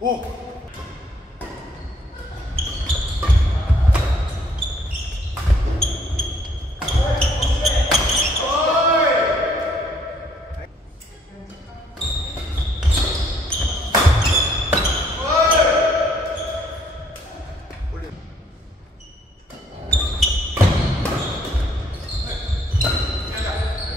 五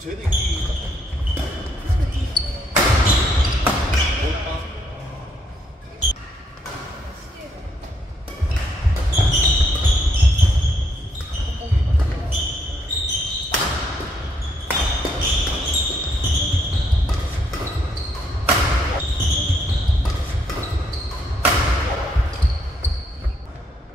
to the key.